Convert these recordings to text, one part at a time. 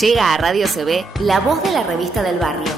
Llega a Radio CB la voz de la revista del barrio.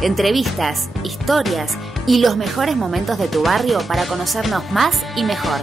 Entrevistas, historias y los mejores momentos de tu barrio para conocernos más y mejor.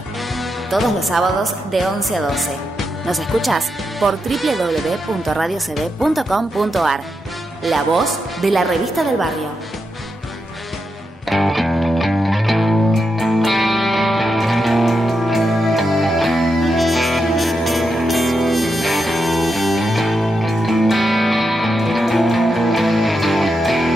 Todos los sábados de 11 a 12. Nos escuchas por www.radiocb.com.ar. La voz de la revista del barrio.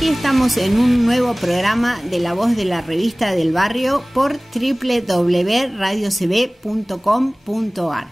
Aquí estamos en un nuevo programa de La Voz de la Revista del Barrio por www.radiocb.com.ar.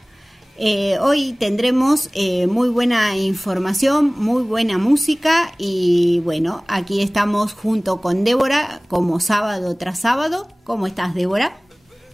Eh, hoy tendremos eh, muy buena información, muy buena música y bueno, aquí estamos junto con Débora como sábado tras sábado. ¿Cómo estás Débora?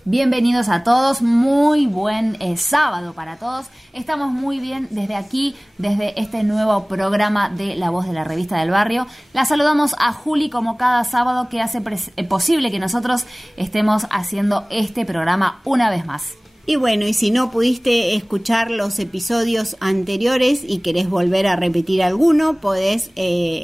Bienvenidos a todos, muy buen eh, sábado para todos. Estamos muy bien desde aquí, desde este nuevo programa de La Voz de la Revista del Barrio. La saludamos a Juli como cada sábado que hace eh, posible que nosotros estemos haciendo este programa una vez más. Y bueno, y si no pudiste escuchar los episodios anteriores y querés volver a repetir alguno, podés eh,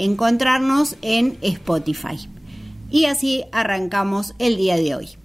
encontrarnos en Spotify. Y así arrancamos el día de hoy.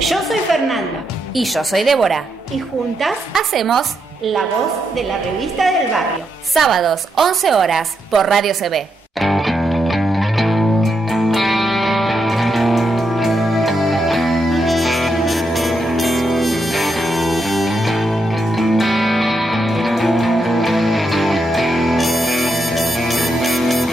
Yo soy Fernanda. Y yo soy Débora. Y juntas hacemos La Voz de la Revista del Barrio. Sábados, 11 horas, por Radio CB.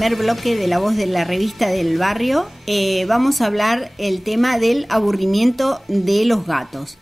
Primer bloque de la voz de la revista del barrio, eh, vamos a hablar el tema del aburrimiento de los gatos.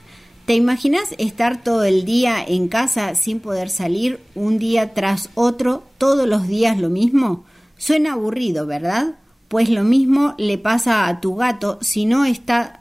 ¿Te imaginas estar todo el día en casa sin poder salir un día tras otro, todos los días lo mismo? Suena aburrido, ¿verdad? Pues lo mismo le pasa a tu gato si no está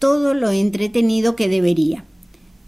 todo lo entretenido que debería.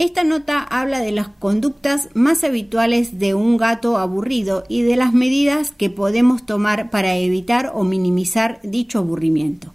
Esta nota habla de las conductas más habituales de un gato aburrido y de las medidas que podemos tomar para evitar o minimizar dicho aburrimiento.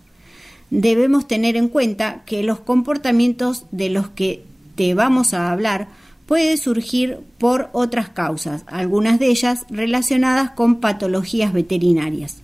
Debemos tener en cuenta que los comportamientos de los que te vamos a hablar pueden surgir por otras causas, algunas de ellas relacionadas con patologías veterinarias.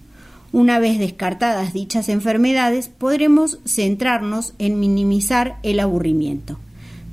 Una vez descartadas dichas enfermedades, podremos centrarnos en minimizar el aburrimiento.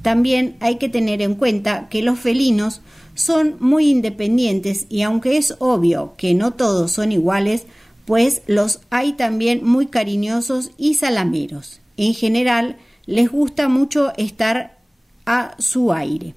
También hay que tener en cuenta que los felinos son muy independientes y aunque es obvio que no todos son iguales, pues los hay también muy cariñosos y salameros. En general, les gusta mucho estar a su aire.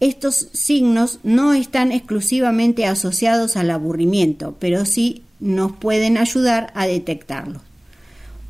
Estos signos no están exclusivamente asociados al aburrimiento, pero sí nos pueden ayudar a detectarlos.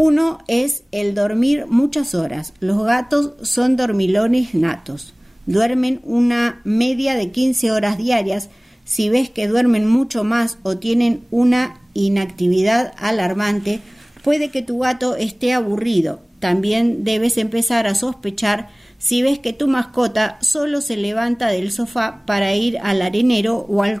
Uno es el dormir muchas horas. Los gatos son dormilones natos. Duermen una media de 15 horas diarias. Si ves que duermen mucho más o tienen una inactividad alarmante, puede que tu gato esté aburrido. También debes empezar a sospechar si ves que tu mascota solo se levanta del sofá para ir al arenero o al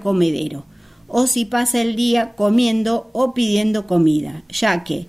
comedero, o si pasa el día comiendo o pidiendo comida, ya que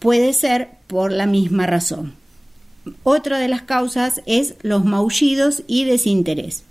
puede ser por la misma razón. Otra de las causas es los maullidos y desinterés.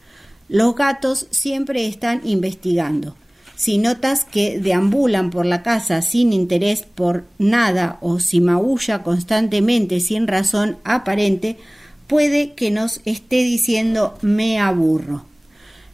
Los gatos siempre están investigando. Si notas que deambulan por la casa sin interés por nada o si maulla constantemente sin razón aparente, puede que nos esté diciendo me aburro.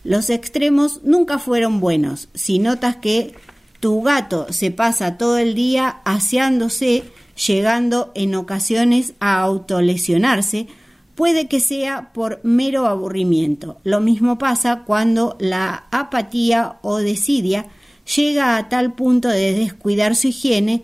Los extremos nunca fueron buenos. Si notas que tu gato se pasa todo el día aseándose llegando en ocasiones a autolesionarse, puede que sea por mero aburrimiento. Lo mismo pasa cuando la apatía o desidia llega a tal punto de descuidar su higiene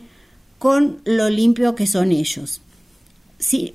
con lo limpio que son ellos.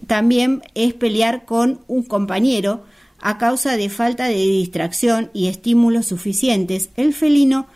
también es pelear con un compañero a causa de falta de distracción y estímulos suficientes. El felino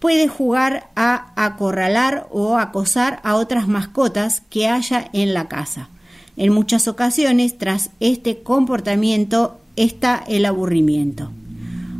puede jugar a acorralar o acosar a otras mascotas que haya en la casa. En muchas ocasiones, tras este comportamiento, está el aburrimiento.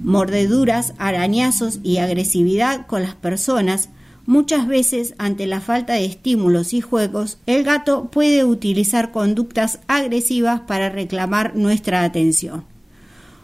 Mordeduras, arañazos y agresividad con las personas Muchas veces, ante la falta de estímulos y juegos, el gato puede utilizar conductas agresivas para reclamar nuestra atención.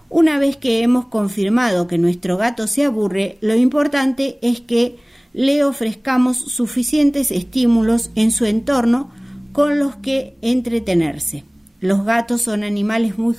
Una vez que hemos confirmado que nuestro gato se aburre, lo importante es que le ofrezcamos suficientes estímulos en su entorno con los que entretenerse. Los gatos son animales muy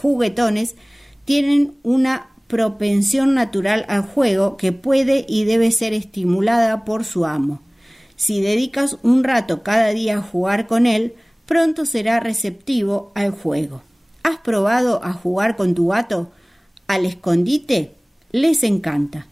juguetones, tienen una propensión natural al juego que puede y debe ser estimulada por su amo. Si dedicas un rato cada día a jugar con él, pronto será receptivo al juego. ¿Has probado a jugar con tu gato al escondite? Les encanta.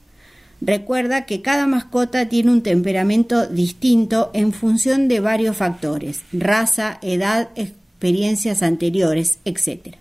Recuerda que cada mascota tiene un temperamento distinto en función de varios factores, raza, edad, experiencias anteriores, etc.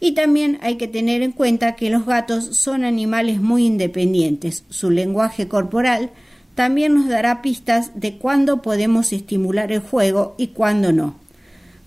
Y también hay que tener en cuenta que los gatos son animales muy independientes. Su lenguaje corporal también nos dará pistas de cuándo podemos estimular el juego y cuándo no.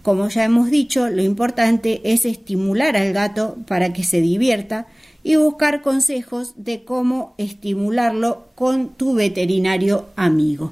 Como ya hemos dicho, lo importante es estimular al gato para que se divierta y buscar consejos de cómo estimularlo con tu veterinario amigo.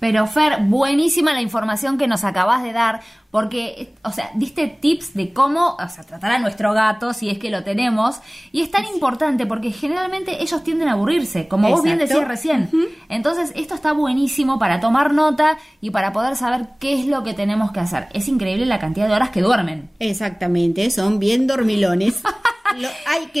Pero Fer, buenísima la información que nos acabas de dar, porque, o sea, diste tips de cómo, o sea, tratar a nuestro gato, si es que lo tenemos, y es tan importante porque generalmente ellos tienden a aburrirse, como vos bien decías recién. Entonces, esto está buenísimo para tomar nota y para poder saber qué es lo que tenemos que hacer. Es increíble la cantidad de horas que duermen. Exactamente, son bien dormilones. hay que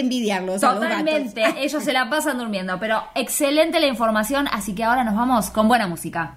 envidiarlos. Totalmente, ellos se la pasan durmiendo, pero excelente la información, así que ahora nos vamos con buena música.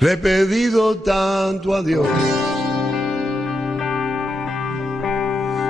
Le he pedido tanto a Dios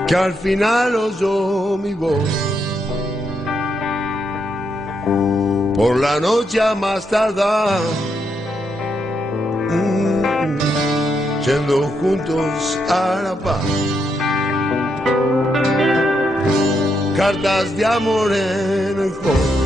que al final oyó mi voz. Por la noche a más tardar, mm, yendo juntos a la paz. Cartas de amor en el fondo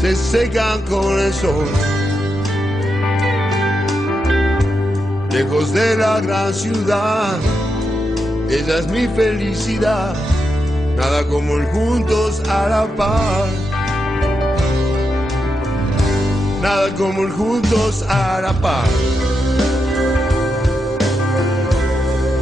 se secan con el sol. Lejos de la gran ciudad, ella es mi felicidad, nada como el juntos a la paz. Nada como el juntos a la paz.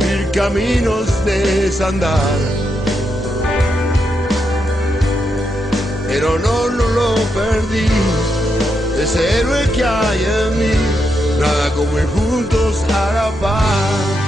Mil caminos desandar pero no, no lo perdí. Ese héroe que hay en mí, nada como ir juntos a la paz.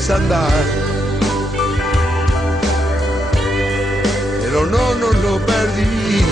desandar. Pero no, no lo perdí,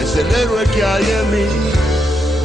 es el héroe que hay en mí,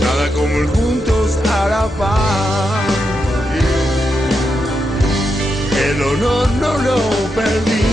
nada como el juntos la paz. El honor no lo perdí,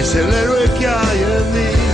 es el héroe que hay en mí,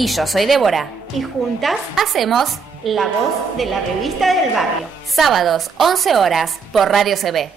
Y yo soy Débora. Y juntas hacemos La Voz de la Revista del Barrio. Sábados, 11 horas, por Radio CB.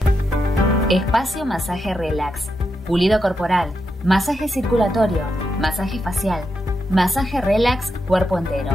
Espacio Masaje Relax. Pulido corporal. Masaje circulatorio. Masaje facial. Masaje relax cuerpo entero.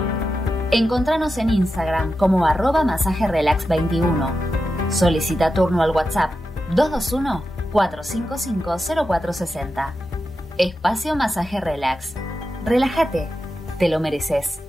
Encontranos en Instagram como arroba masaje relax 21. Solicita turno al WhatsApp 221 455 0460. Espacio Masaje Relax. Relájate, te lo mereces.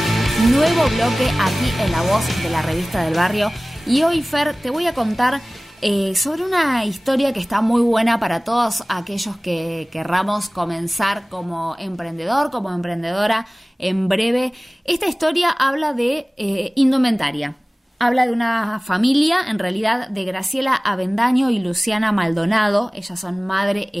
Nuevo bloque aquí en La Voz de la Revista del Barrio. Y hoy, Fer, te voy a contar eh, sobre una historia que está muy buena para todos aquellos que querramos comenzar como emprendedor, como emprendedora en breve. Esta historia habla de eh, indumentaria. Habla de una familia, en realidad de Graciela Avendaño y Luciana Maldonado, ellas son madre e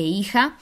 hija,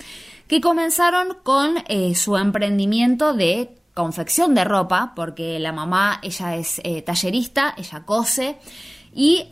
que comenzaron con eh, su emprendimiento de confección de ropa, porque la mamá, ella es tallerista, ella cose, y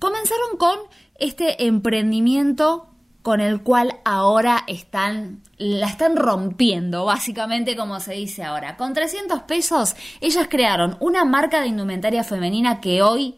comenzaron con este emprendimiento con el cual ahora están, la están rompiendo, básicamente como se dice ahora. Con 300 pesos, ellas crearon una marca de indumentaria femenina que hoy,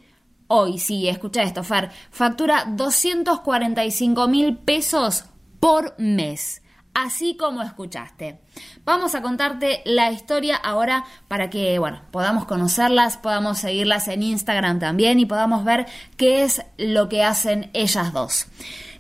hoy, sí, escucha esto, Fer, factura 245 mil pesos por mes así como escuchaste. Vamos a contarte la historia ahora para que, bueno, podamos conocerlas, podamos seguirlas en Instagram también y podamos ver qué es lo que hacen ellas dos.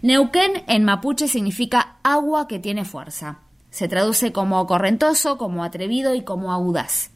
Neuquén en mapuche significa agua que tiene fuerza. Se traduce como correntoso, como atrevido y como audaz.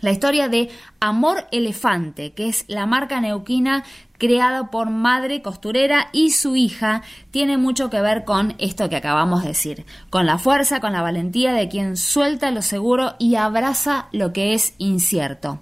La historia de Amor Elefante, que es la marca neuquina creada por madre costurera y su hija, tiene mucho que ver con esto que acabamos de decir, con la fuerza, con la valentía de quien suelta lo seguro y abraza lo que es incierto.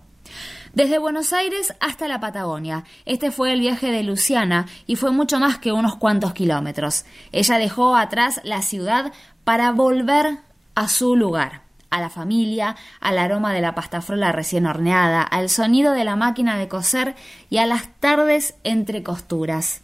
Desde Buenos Aires hasta la Patagonia. Este fue el viaje de Luciana y fue mucho más que unos cuantos kilómetros. Ella dejó atrás la ciudad para volver a su lugar a la familia, al aroma de la pasta frola recién horneada, al sonido de la máquina de coser y a las tardes entre costuras.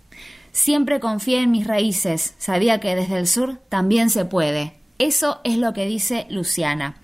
Siempre confié en mis raíces, sabía que desde el sur también se puede. Eso es lo que dice Luciana.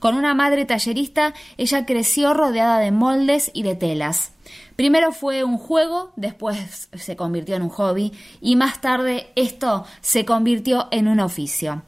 Con una madre tallerista, ella creció rodeada de moldes y de telas. Primero fue un juego, después se convirtió en un hobby y más tarde esto se convirtió en un oficio.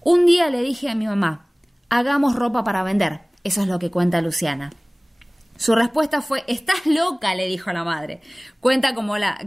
Un día le dije a mi mamá, hagamos ropa para vender. Eso es lo que cuenta Luciana. Su respuesta fue, estás loca, le dijo la madre. Cuenta cómo, la,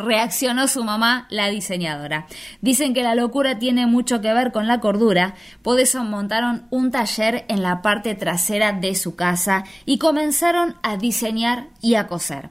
reaccionó su mamá, la diseñadora. Dicen que la locura tiene mucho que ver con la cordura, por eso montaron un taller en la parte trasera de su casa y comenzaron a diseñar y a coser.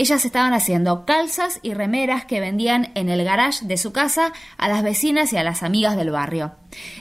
Ellas estaban haciendo calzas y remeras que vendían en el garage de su casa a las vecinas y a las amigas del barrio.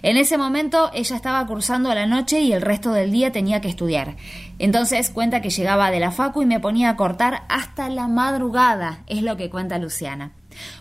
En ese momento ella estaba cursando la noche y el resto del día tenía que estudiar. Entonces cuenta que llegaba de la facu y me ponía a cortar hasta la madrugada, es lo que cuenta Luciana.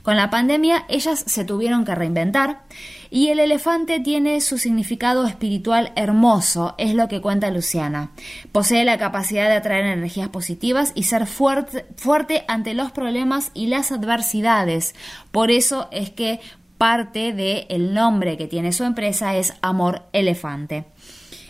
Con la pandemia ellas se tuvieron que reinventar y el elefante tiene su significado espiritual hermoso, es lo que cuenta Luciana. Posee la capacidad de atraer energías positivas y ser fuerte, fuerte ante los problemas y las adversidades. Por eso es que parte del nombre que tiene su empresa es Amor Elefante.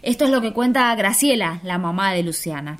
Esto es lo que cuenta Graciela, la mamá de Luciana.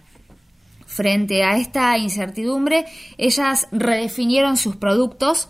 Frente a esta incertidumbre, ellas redefinieron sus productos,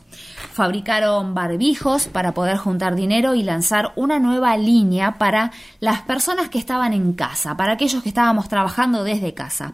fabricaron barbijos para poder juntar dinero y lanzar una nueva línea para las personas que estaban en casa, para aquellos que estábamos trabajando desde casa.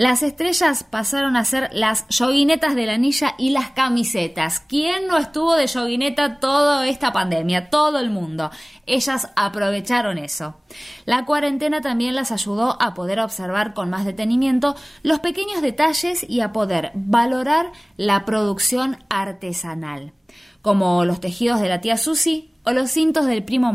Las estrellas pasaron a ser las yoguinetas de la anilla y las camisetas. ¿Quién no estuvo de yoguineta toda esta pandemia? Todo el mundo. Ellas aprovecharon eso. La cuarentena también las ayudó a poder observar con más detenimiento los pequeños detalles y a poder valorar la producción artesanal, como los tejidos de la tía Susi o los cintos del primo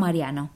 Mariano.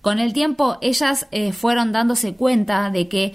Con el tiempo ellas eh, fueron dándose cuenta de que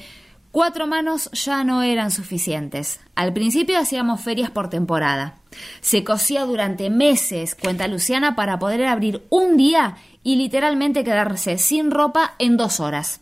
Cuatro manos ya no eran suficientes. Al principio hacíamos ferias por temporada. Se cosía durante meses, cuenta Luciana, para poder abrir un día y literalmente quedarse sin ropa en dos horas.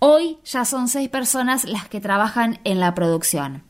Hoy ya son seis personas las que trabajan en la producción.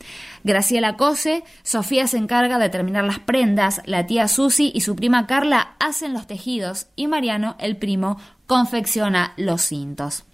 Graciela cose, Sofía se encarga de terminar las prendas, la tía Susi y su prima Carla hacen los tejidos y Mariano, el primo, confecciona los cintos.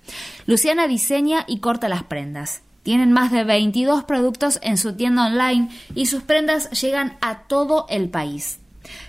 Luciana diseña y corta las prendas. Tienen más de 22 productos en su tienda online y sus prendas llegan a todo el país.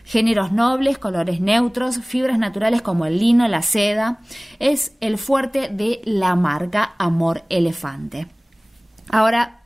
Géneros nobles, colores neutros, fibras naturales como el lino, la seda, es el fuerte de la marca Amor Elefante. Ahora,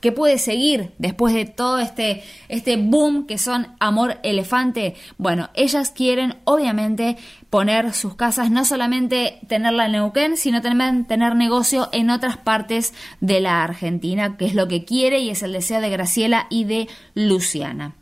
¿qué ¿Qué puede seguir después de todo este, este boom que son Amor Elefante? Bueno, ellas quieren obviamente poner sus casas, no solamente tenerla en Neuquén, sino también tener negocio en otras partes de la Argentina, que es lo que quiere y es el deseo de Graciela y de Luciana.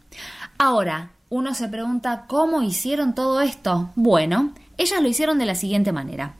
Ahora, uno se pregunta cómo hicieron todo esto. Bueno, ellas lo hicieron de la siguiente manera.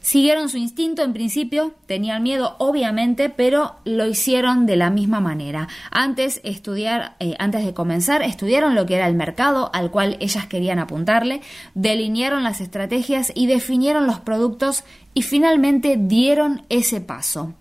Siguieron su instinto en principio, tenían miedo obviamente, pero lo hicieron de la misma manera. Antes estudiar, eh, antes de comenzar, estudiaron lo que era el mercado al cual ellas querían apuntarle, delinearon las estrategias y definieron los productos y finalmente dieron ese paso.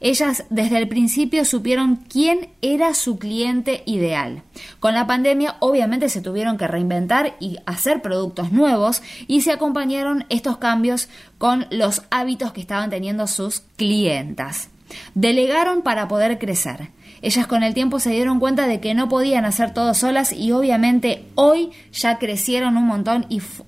Ellas desde el principio supieron quién era su cliente ideal. Con la pandemia obviamente se tuvieron que reinventar y hacer productos nuevos y se acompañaron estos cambios con los hábitos que estaban teniendo sus clientas. Delegaron para poder crecer. Ellas con el tiempo se dieron cuenta de que no podían hacer todo solas y obviamente hoy ya crecieron un montón y,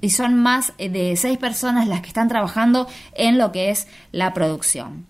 son más de seis personas las que están trabajando en lo que es la producción.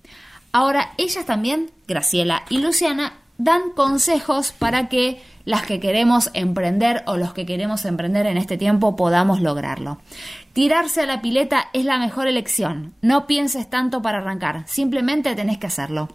Ahora, ellas también, Graciela y Luciana, dan consejos para que las que queremos emprender o los que queremos emprender en este tiempo podamos lograrlo. Tirarse a la pileta es la mejor elección. No pienses tanto para arrancar, simplemente tenés que hacerlo.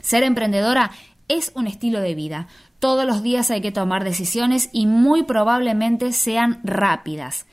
Ser emprendedora es un estilo de vida. Todos los días hay que tomar decisiones y muy probablemente sean rápidas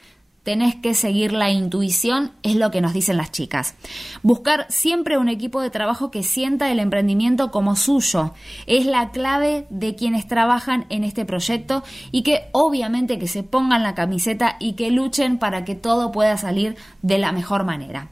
tenés que seguir la intuición, es lo que nos dicen las chicas. Buscar siempre un equipo de trabajo que sienta el emprendimiento como suyo. Es la clave de quienes trabajan en este proyecto y que obviamente que se pongan la camiseta y que luchen para que todo pueda salir de la mejor manera.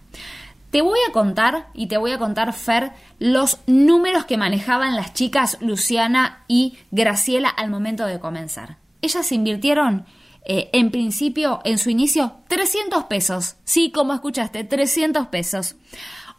Te voy a contar, y te voy a contar, Fer, los números que manejaban las chicas Luciana y Graciela al momento de comenzar. Ellas invirtieron eh, en principio, en su inicio, 300 pesos. Sí, como escuchaste, 300 pesos.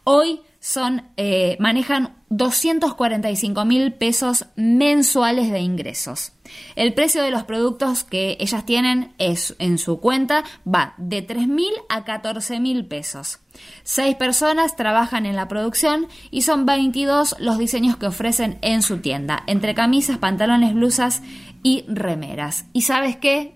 Hoy son, eh, manejan 245 mil pesos mensuales de ingresos. El precio de los productos que ellas tienen es, en su cuenta va de 3 mil a 14 mil pesos. Seis personas trabajan en la producción y son 22 los diseños que ofrecen en su tienda, entre camisas, pantalones, blusas y remeras. ¿Y sabes qué?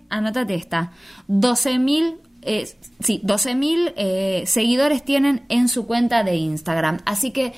Anótate esta. 12 mil eh, sí, 12.000 eh, seguidores tienen en su cuenta de Instagram. Así que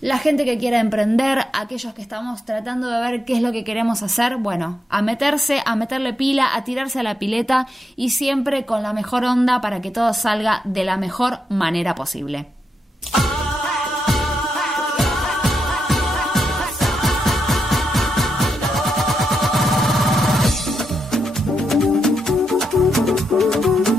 la gente que quiera emprender, aquellos que estamos tratando de ver qué es lo que queremos hacer, bueno, a meterse, a meterle pila, a tirarse a la pileta y siempre con la mejor onda para que todo salga de la mejor manera posible.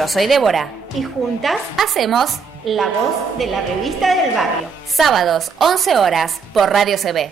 Yo soy Débora. Y juntas hacemos La Voz de la Revista del Barrio. Sábados, 11 horas, por Radio CB.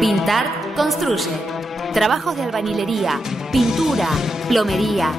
Pintar construye. Trabajos de albañilería, pintura, plomería,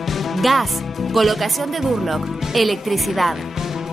gas, colocación de Durlock, electricidad.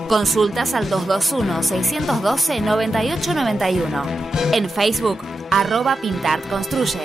Consultas al 221-612-9891. En Facebook, arroba Pintar Construye.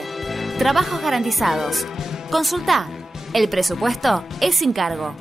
Trabajos garantizados. Consulta. El presupuesto es sin cargo.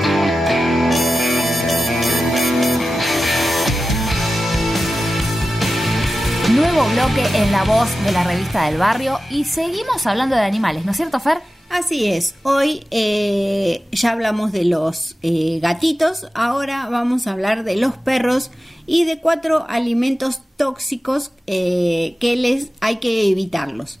En la voz de la revista del barrio y seguimos hablando de animales, ¿no es cierto, Fer? Así es, hoy eh, ya hablamos de los eh, gatitos, ahora vamos a hablar de los perros y de cuatro alimentos tóxicos eh, que les hay que evitarlos.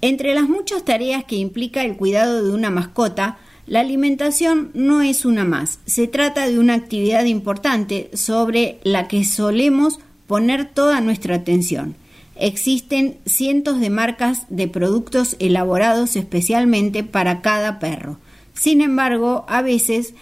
Entre las muchas tareas que implica el cuidado de una mascota, la alimentación no es una más. Se trata de una actividad importante sobre la que solemos poner toda nuestra atención. Existen cientos de marcas de productos elaborados especialmente para cada perro. Sin embargo, a veces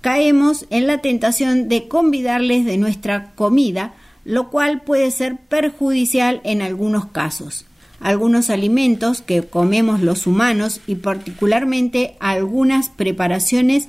caemos en la tentación de convidarles de nuestra comida, lo cual puede ser perjudicial en algunos casos. Algunos alimentos que comemos los humanos y particularmente algunas preparaciones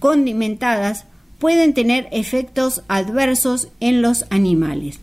condimentadas pueden tener efectos adversos en los animales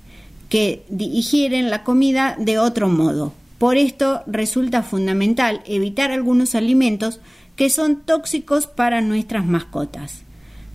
que digieren la comida de otro modo. Por esto resulta fundamental evitar algunos alimentos que son tóxicos para nuestras mascotas.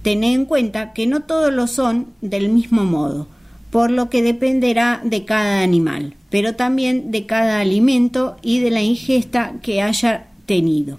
Tened en cuenta que no todos lo son del mismo modo, por lo que dependerá de cada animal, pero también de cada alimento y de la ingesta que haya tenido.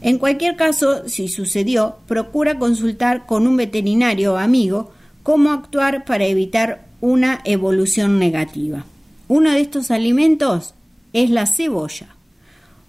En cualquier caso, si sucedió, procura consultar con un veterinario o amigo cómo actuar para evitar una evolución negativa. Uno de estos alimentos es la cebolla,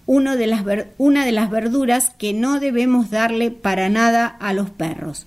de las una de las verduras que no debemos darle para nada a los perros.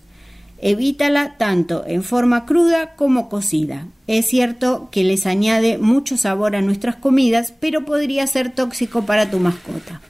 Evítala tanto en forma cruda como cocida. Es cierto que les añade mucho sabor a nuestras comidas, pero podría ser tóxico para tu mascota.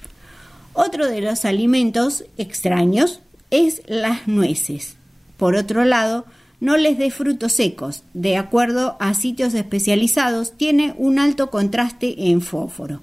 Otro de los alimentos extraños es las nueces. Por otro lado, no les dé frutos secos. De acuerdo a sitios especializados, tiene un alto contraste en fósforo,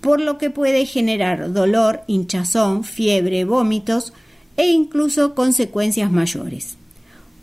por lo que puede generar dolor, hinchazón, fiebre, vómitos e incluso consecuencias mayores.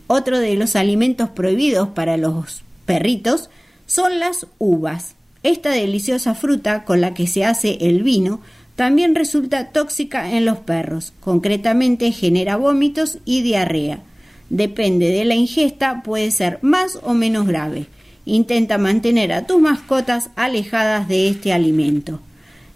Otro de los alimentos prohibidos para los perritos son las uvas. Esta deliciosa fruta con la que se hace el vino también resulta tóxica en los perros, concretamente genera vómitos y diarrea. Depende de la ingesta, puede ser más o menos grave. Intenta mantener a tus mascotas alejadas de este alimento.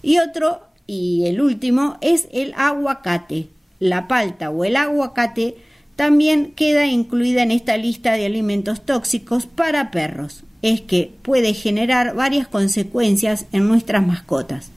Y otro, y el último, es el aguacate. La palta o el aguacate también queda incluida en esta lista de alimentos tóxicos para perros. Es que puede generar varias consecuencias en nuestras mascotas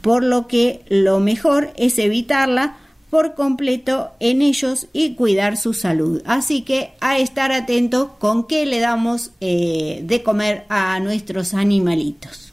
por lo que lo mejor es evitarla por completo en ellos y cuidar su salud. Así que a estar atentos con qué le damos eh, de comer a nuestros animalitos.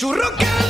Porque si es un rock and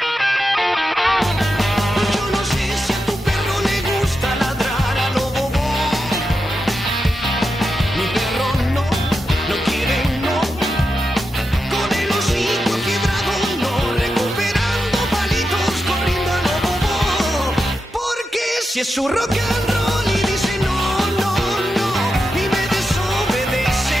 su rock and roll y dice no, no, no, y me desobedece.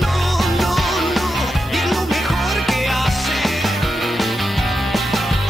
No, no, no, y es lo mejor que hace.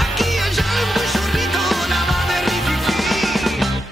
Aquí allá es muy zorrito, nada de rififi,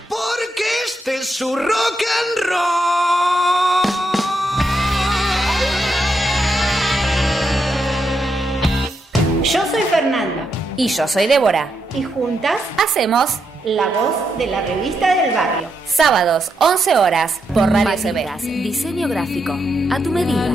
porque este es su rock and roll. Yo soy Fernanda Y yo soy Débora. Y juntas Hacemos la voz de la revista del barrio. sábados 11 horas por Radio CB. Diseño gráfico a tu medida.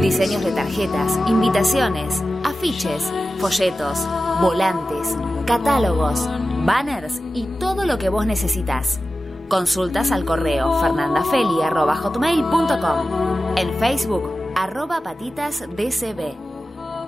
Diseños de tarjetas, invitaciones, afiches, folletos, volantes, catálogos, banners y todo lo que vos necesitas. Consultas al correo fernandafeli.com. En Facebook, arroba patitasdcb.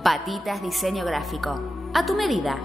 Patitas Diseño Gráfico. A tu medida.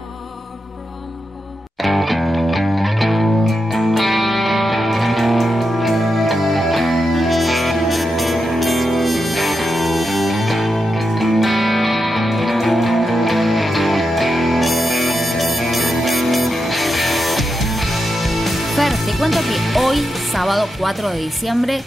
4 de diciembre,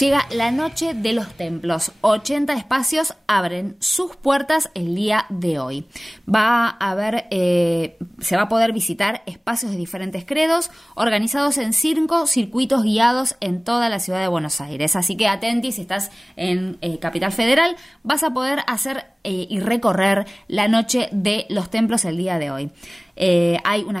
llega la Noche de los Templos. 80 espacios abren sus puertas el día de hoy. Va a haber, eh, se va a poder visitar espacios de diferentes credos organizados en cinco circuitos guiados en toda la ciudad de Buenos Aires. Así que atenti, si estás en eh, Capital Federal, vas a poder hacer eh, y recorrer la Noche de los Templos el día de hoy. Eh, hay una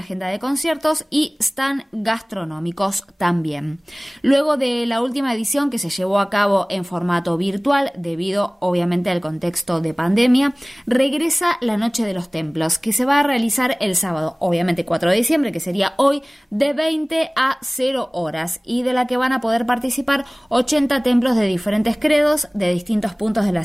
agenda de conciertos y stand gastronómicos también. Luego de la última edición que se llevó a cabo en formato virtual, debido obviamente al contexto de pandemia, regresa la Noche de los Templos, que se va a realizar el sábado, obviamente 4 de diciembre, que sería hoy, de 20 a 0 horas, y de la que van a poder participar 80 templos de diferentes credos, de distintos puntos de la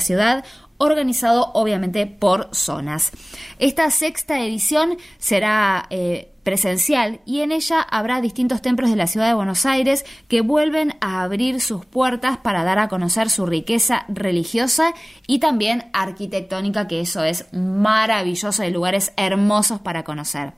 ciudad, organizado obviamente por zonas. Esta sexta edición será eh, presencial y en ella habrá distintos templos de la ciudad de Buenos Aires que vuelven a abrir sus puertas para dar a conocer su riqueza religiosa y también arquitectónica, que eso es maravilloso, hay lugares hermosos para conocer.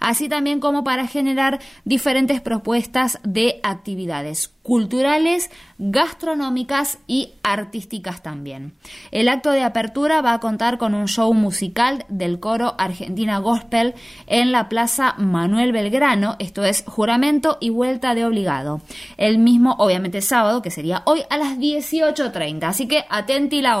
Así también como para generar diferentes propuestas de actividades culturales, gastronómicas y artísticas también. El acto de apertura va a contar con un show musical del coro Argentina Gospel en la Plaza Manuel Belgrano, esto es juramento y vuelta de obligado. El mismo, obviamente sábado, que sería hoy a las 18.30, así que atenti la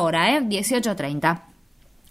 hora, ¿eh? 18.30.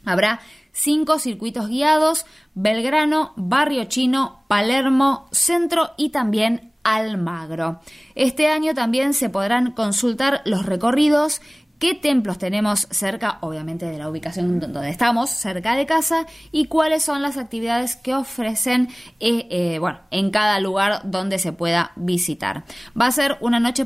Habrá cinco circuitos guiados, Belgrano, Barrio Chino, Palermo, Centro y también Almagro. Este año también se podrán consultar los recorridos, qué templos tenemos cerca, obviamente de la ubicación donde estamos, cerca de casa, y cuáles son las actividades que ofrecen eh, eh, en cada lugar donde se pueda visitar. Va a ser una noche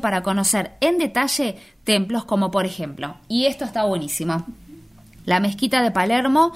para conocer en detalle templos como por ejemplo, y esto está buenísimo, la mezquita de Palermo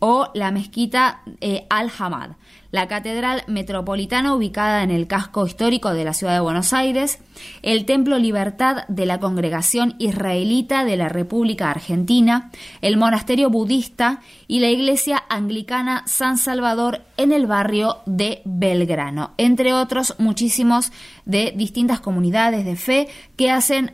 o la mezquita eh, Al-Hamad, la catedral metropolitana ubicada en el casco histórico de la ciudad de Buenos Aires, el Templo Libertad de la Congregación Israelita de la República Argentina, el monasterio budista y la iglesia anglicana San Salvador en el barrio de Belgrano, entre otros muchísimos de distintas comunidades de fe que hacen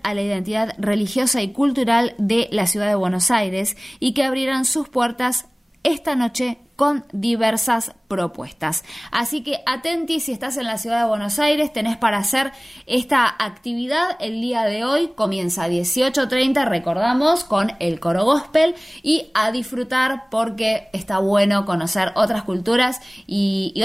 a la identidad religiosa y cultural de la ciudad de Buenos Aires y que abrirán sus puertas esta noche con diversas propuestas. Así que atenti si estás en la ciudad de Buenos Aires, tenés para hacer esta actividad el día de hoy. Comienza a 18.30, recordamos, con el coro gospel y a disfrutar porque está bueno conocer otras culturas y, y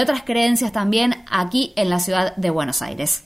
otras creencias también aquí en la ciudad de Buenos Aires.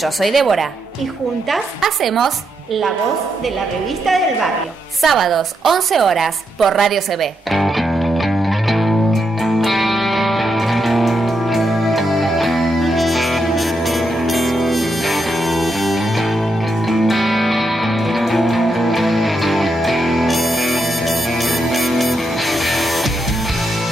Yo soy Débora. Y juntas, Hacemos la voz de la revista del barrio. sábados 11 horas por Radio CB.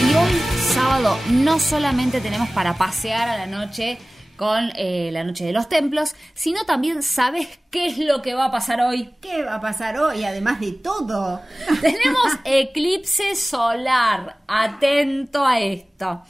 Y hoy sábado no solamente tenemos para pasear a la noche con eh, la noche de los templos, sino también sabes qué es lo que va a pasar hoy. ¿Qué va a pasar hoy? Además de todo. Tenemos eclipse solar. Atento a esto.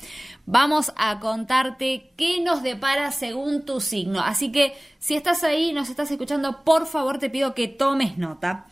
Vamos a contarte qué nos depara según tu signo. Así que si estás ahí, nos estás escuchando, por favor te pido que tomes nota.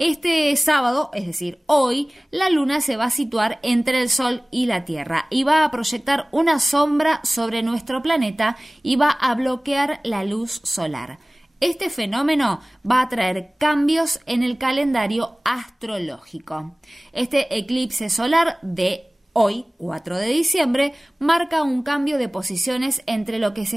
Este sábado, es decir, hoy, la luna se va a situar entre el Sol y la Tierra y va a proyectar una sombra sobre nuestro planeta y va a bloquear la luz solar. Este fenómeno va a traer cambios en el calendario astrológico. Este eclipse solar de hoy, 4 de diciembre, marca un cambio de posiciones entre lo que se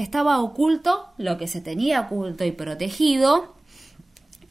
estaba oculto, lo que se tenía oculto y protegido,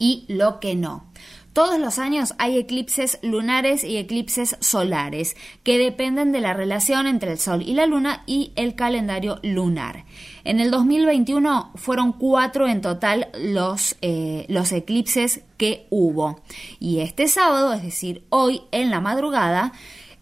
y lo que no. Todos los años hay eclipses lunares y eclipses solares que dependen de la relación entre el Sol y la Luna y el calendario lunar. En el 2021 fueron cuatro en total los, eh, los eclipses que hubo. Y este sábado, es decir, hoy en la madrugada,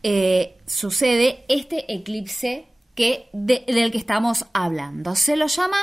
eh, sucede este eclipse que, de- del que estamos hablando. Se lo llama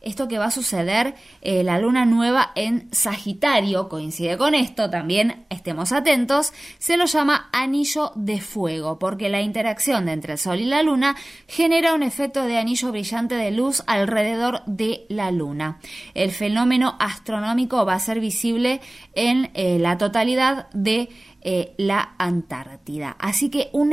esto que va a suceder, eh, la luna nueva en Sagitario, coincide con esto, también estemos atentos, se lo llama anillo de fuego, porque la interacción de entre el Sol y la luna genera un efecto de anillo brillante de luz alrededor de la luna. El fenómeno astronómico va a ser visible en eh, la totalidad de eh, la Antártida. Así que un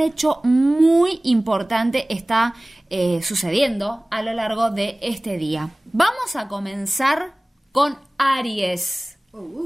hecho muy importante está eh, sucediendo a lo largo de este día. Vamos a comenzar con Aries.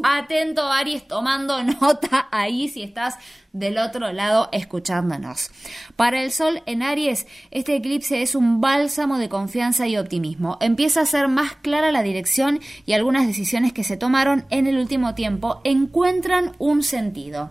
Atento Aries, tomando nota ahí si estás del otro lado escuchándonos. Para el Sol en Aries, este eclipse es un bálsamo de confianza y optimismo. Empieza a ser más clara la dirección y algunas decisiones que se tomaron en el último tiempo encuentran un sentido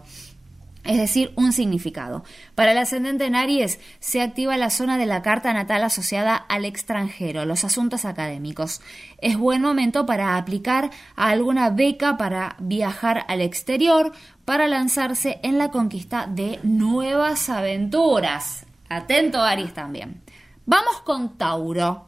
es decir, un significado. Para el ascendente en Aries se activa la zona de la carta natal asociada al extranjero, los asuntos académicos. Es buen momento para aplicar a alguna beca para viajar al exterior, para lanzarse en la conquista de nuevas aventuras. Atento Aries también. Vamos con Tauro.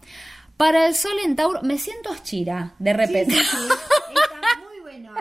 Para el sol en Tauro, me siento chira de repente. Sí, sí, sí.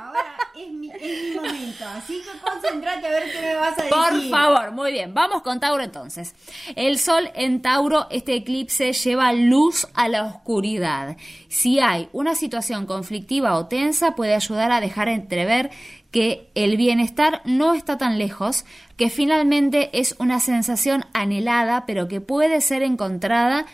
Ahora es mi, es mi momento. Así que concentrate a ver qué me vas a decir. Por favor, muy bien, vamos con Tauro entonces. El Sol en Tauro, este eclipse lleva luz a la oscuridad. Si hay una situación conflictiva o tensa, puede ayudar a dejar entrever que el bienestar no está tan lejos, que finalmente es una sensación anhelada, pero que puede ser encontrada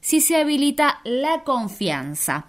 si se habilita la confianza.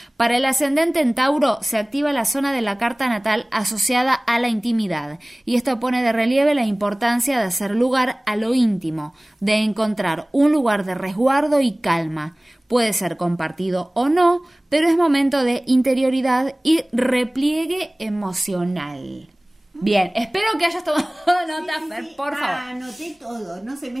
Para el ascendente en Tauro se activa la zona de la carta natal asociada a la intimidad, y esto pone de relieve la importancia de hacer lugar a lo íntimo, de encontrar un lugar de resguardo y calma. Puede ser compartido o no, pero es momento de interioridad y repliegue emocional. Bien, espero que hayas tomado nota, Sí, sí, Fer, sí. por favor. Anoté todo, no se me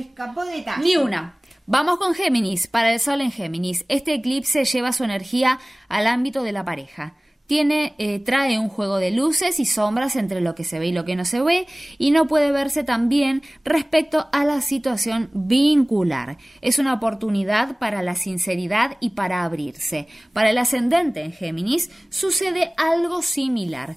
escapó detalle. Ni una. Vamos con Géminis. Para el Sol en Géminis, este eclipse lleva su energía al ámbito de la pareja. Tiene, eh, trae un juego de luces y sombras entre lo que se ve y lo que no se ve y no puede verse tan bien respecto a la situación vincular. Es una oportunidad para la sinceridad y para abrirse. Para el ascendente en Géminis sucede algo similar.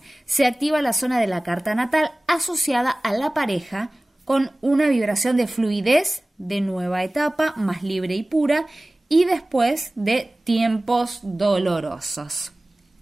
Se activa la zona de la carta natal asociada a la pareja con una vibración de fluidez, de nueva etapa, más libre y pura, y después de tiempos dolorosos.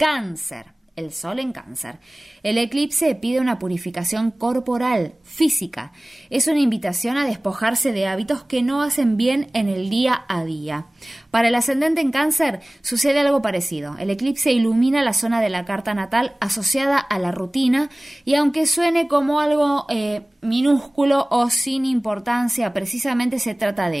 Cáncer. El sol en cáncer. El eclipse pide una purificación corporal, física. Es una invitación a despojarse de hábitos que no hacen bien en el día a día. Para el ascendente en cáncer sucede algo parecido. El eclipse ilumina la zona de la carta natal asociada a la rutina y aunque suene como algo eh, minúsculo o sin importancia, precisamente se trata de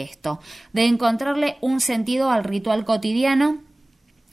esto, de encontrarle un sentido al ritual cotidiano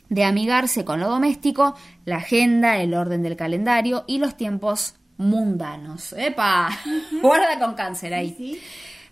de amigarse con lo doméstico, la agenda, el orden del calendario y los tiempos mundanos. ¡Epa! Guarda con cáncer ahí.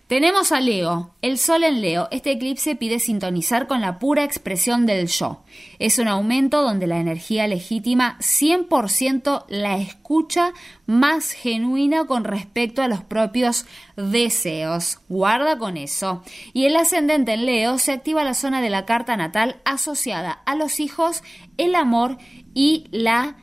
Tenemos a Leo, el Sol en Leo. Este eclipse pide sintonizar con la pura expresión del yo. Es un aumento donde la energía legítima 100% la escucha más genuina con respecto a los propios deseos. Guarda con eso. Y el ascendente en Leo se activa la zona de la carta natal asociada a los hijos, el amor y la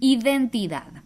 identidad.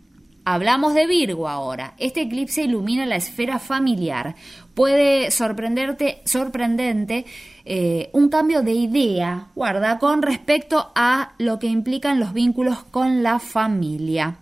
Hablamos de Virgo ahora. Este eclipse ilumina la esfera familiar. Puede sorprenderte, sorprendente eh, un cambio de idea, guarda, con respecto a lo que implican los vínculos con la familia.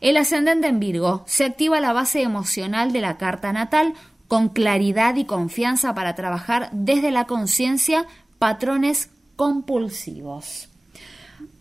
El ascendente en Virgo se activa la base emocional de la carta natal con claridad y confianza para trabajar desde la conciencia patrones compulsivos.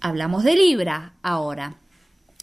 Hablamos de Libra ahora.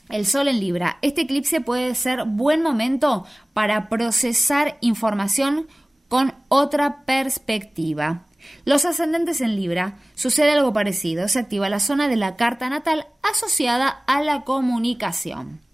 El Sol en Libra. Este eclipse puede ser buen momento para procesar información con otra perspectiva. Los ascendentes en Libra sucede algo parecido. Se activa la zona de la carta natal asociada a la comunicación.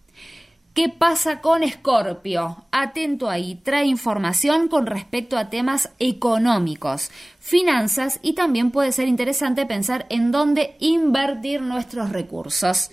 ¿Qué pasa con Escorpio? Atento ahí, trae información con respecto a temas económicos, finanzas y también puede ser interesante pensar en dónde invertir nuestros recursos.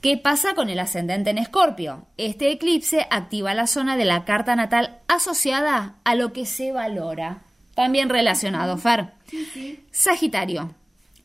¿Qué pasa con el ascendente en Escorpio? Este eclipse activa la zona de la carta natal asociada a lo que se valora. También relacionado, Fer. Sagitario.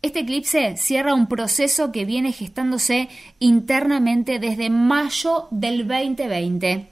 Este eclipse cierra un proceso que viene gestándose internamente desde mayo del 2020.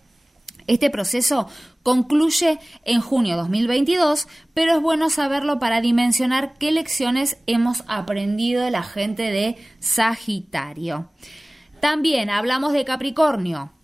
Este proceso concluye en junio 2022, pero es bueno saberlo para dimensionar qué lecciones hemos aprendido de la gente de Sagitario. También hablamos de Capricornio.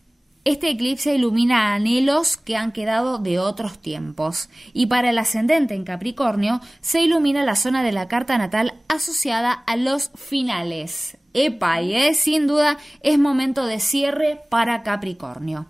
Este eclipse ilumina anhelos que han quedado de otros tiempos. Y para el ascendente en Capricornio se ilumina la zona de la carta natal asociada a los finales. Epa, y eh, sin duda es momento de cierre para Capricornio.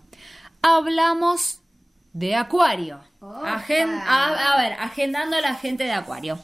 Hablamos de Acuario. Agen- a, a ver, agendando a la gente de Acuario.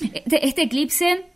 Este, este eclipse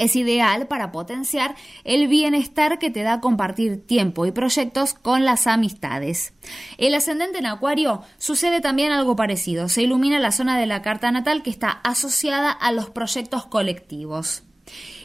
es ideal para potenciar el bienestar que te da compartir tiempo y proyectos con las amistades. El ascendente en Acuario sucede también algo parecido. Se ilumina la zona de la carta natal que está asociada a los proyectos colectivos.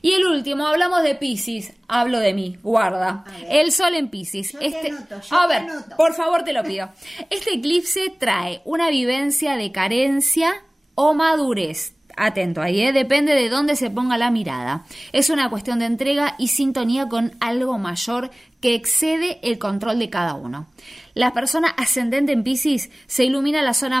Y el último, hablamos de Pisces. Hablo de mí, guarda. El sol en Pisces. Yo te Este, yo a te ver, por favor te lo pido. Este eclipse trae una vivencia de carencia o madurez. Atento ahí, ¿eh? depende de dónde se ponga la mirada. Es una cuestión de entrega y sintonía con algo mayor que excede el control de cada uno. La persona ascendente en Pisces se ilumina la zona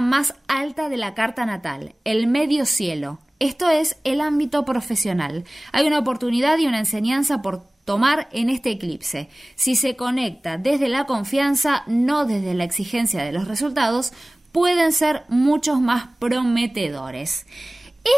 más alta de la carta natal, el medio cielo. Esto es el ámbito profesional. Hay una oportunidad y una enseñanza por tomar en este eclipse. Si se conecta desde la confianza, no desde la exigencia de los resultados, pueden ser muchos más prometedores.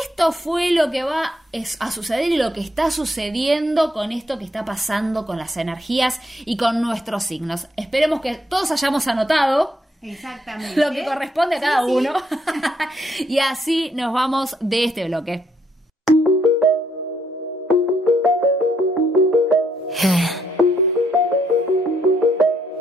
Esto fue lo que va a suceder y lo que está sucediendo con esto que está pasando con las energías y con nuestros signos. Esperemos que todos hayamos anotado Exactamente. lo que corresponde a cada Sí, sí. uno. y así nos vamos de este bloque.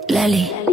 Lali.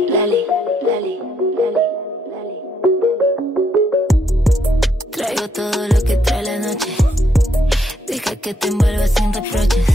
Que te envuelva sin reproches.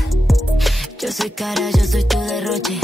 Yo soy cara, yo soy tu derroche.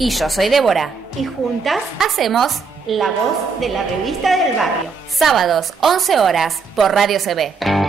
Y yo soy Débora. y juntas Hacemos la voz de la revista del barrio. sábados 11 horas por Radio CB.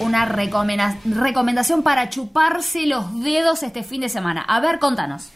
Una recomenda- recomendación para chuparse los dedos este fin de semana. A ver, contanos.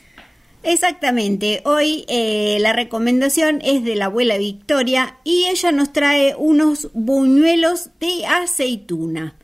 Exactamente, hoy eh, la recomendación es de la abuela Victoria y ella nos trae unos buñuelos de aceituna.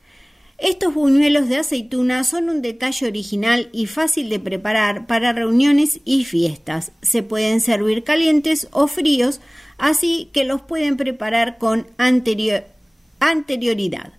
Estos buñuelos de aceituna son un detalle original y fácil de preparar para reuniones y fiestas. Se pueden servir calientes o fríos, así que los pueden preparar con anterior- anterioridad.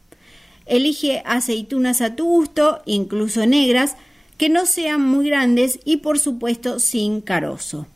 Elige aceitunas a tu gusto, incluso negras, que no sean muy grandes y por supuesto sin carozo.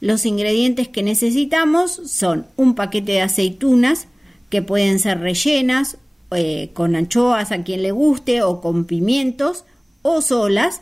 Los ingredientes que necesitamos son un paquete de aceitunas que pueden ser rellenas eh, con anchoas a quien le guste o con pimientos o solas,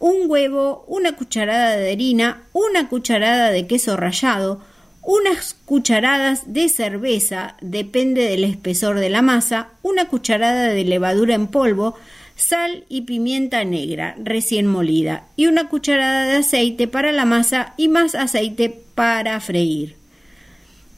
un huevo, una cucharada de harina, una cucharada de queso rallado, unas cucharadas de cerveza, depende del espesor de la masa, una cucharada de levadura en polvo, sal y pimienta negra recién molida y una cucharada de aceite para la masa y más aceite para freír.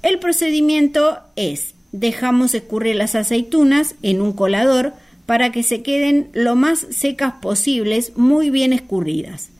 El procedimiento es dejamos escurrir las aceitunas en un colador para que se queden lo más secas posibles, muy bien escurridas.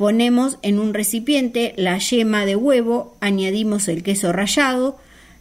Ponemos en un recipiente la yema de huevo, añadimos el queso rallado,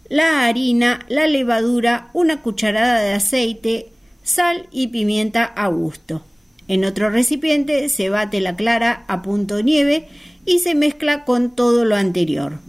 la harina, la levadura, una cucharada de aceite, sal y pimienta a gusto. En otro recipiente se bate la clara a punto nieve y se mezcla con todo lo anterior.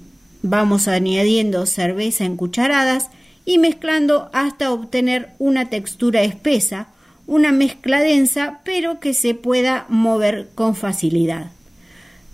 Vamos añadiendo cerveza en cucharadas y mezclando hasta obtener una textura espesa, una mezcla densa pero que se pueda mover con facilidad.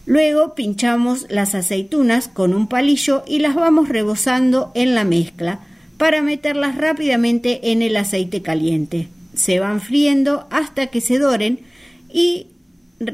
Luego pinchamos las aceitunas con un palillo y las vamos rebozando en la mezcla para meterlas rápidamente en el aceite caliente. Se van friendo hasta que se doren y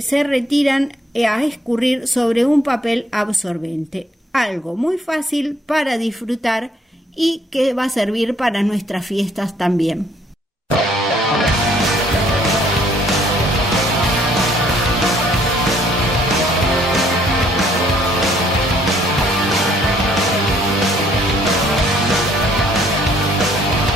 se retiran a escurrir sobre un papel absorbente. Algo muy fácil para disfrutar y que va a servir para nuestras fiestas también.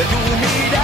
De tu mirada.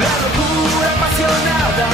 La locura apasionada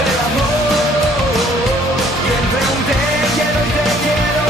del amor. Y entre un te quiero y te quiero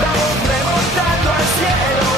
La hombre volta al cielo.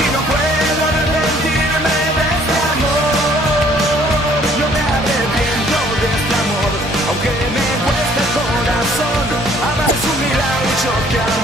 Y no puedo arrepentirme de este amor. Yo me arrepiento de este amor Aunque me cuesta el corazón. A más un milagro que aún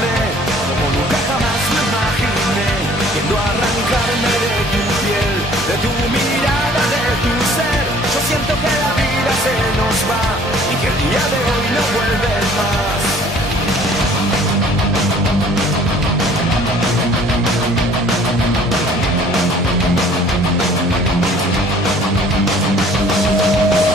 赌命